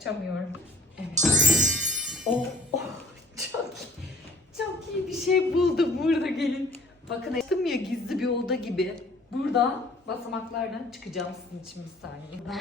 Açamıyorum. Evet. Oh, oh çok çok iyi bir şey buldu burada gelin. Bakın açtım ya gizli bir oda gibi. Burada basamaklardan çıkacağım sizin için bir saniye.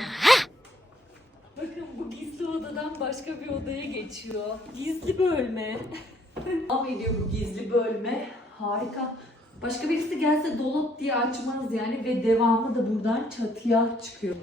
Bakın bu gizli odadan başka bir odaya geçiyor. Gizli bölme. Devam ediyor bu gizli bölme. Harika. Başka birisi gelse dolap diye açmaz yani ve devamı da buradan çatıya çıkıyor.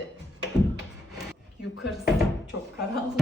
Yukarısı çok karanlık.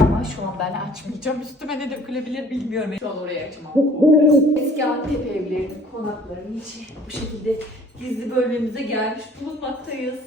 Ama şu an ben açmayacağım. Üstüme ne dökülebilir bilmiyorum. Şu an oraya açamam. korkarım. Eski Antep evlerinin, konakların içi bu şekilde gizli bölmemize gelmiş bulunmaktayız.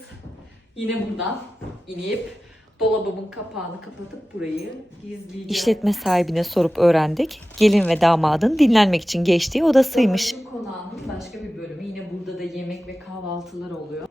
Yine buradan inip dolabımın kapağını kapatıp burayı gizleyeceğim. İşletme sahibine sorup öğrendik. Gelin ve damadın dinlenmek için geçtiği odasıymış. Sonra şu konağımın başka bir bölümü. Yine burada da yemek ve kahvaltılar oluyor.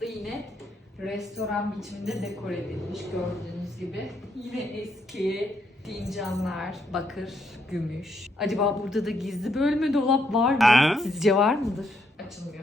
Burası da yine restoran biçiminde dekor edilmiş gördüğünüz gibi. Yine eski fincanlar, bakır, gümüş. Acaba burada da gizli bölme dolap var mı? Sizce var mıdır? Açılmıyor.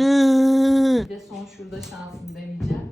Bir de son şurada şansım deneyeceğim.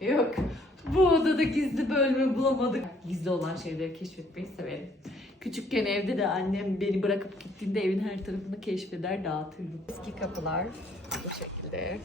Yok. Bu odada gizli bölme bulamadık. Gizli olan şeyleri keşfetmeyi severim. Küçükken evde de annem beni bırakıp gittiğinde evin her tarafını keşfeder dağıtırdım. Eski kapılar bu şekilde.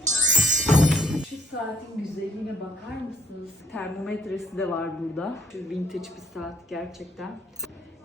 Saatin güzelliğine bakar mısınız? Termometresi de var burada. Şu vintage bir saat gerçekten.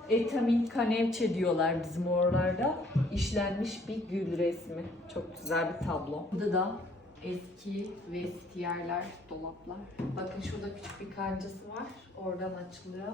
Etamin kanevçe diyorlar bizim oralarda. İşlenmiş bir gül resmi. Çok güzel bir tablo. Burada da eski vestiyerler, dolaplar. Bakın şurada küçük bir kancası var. Oradan açılıyor.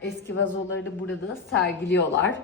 Eski vazoları da burada sergiliyorlar.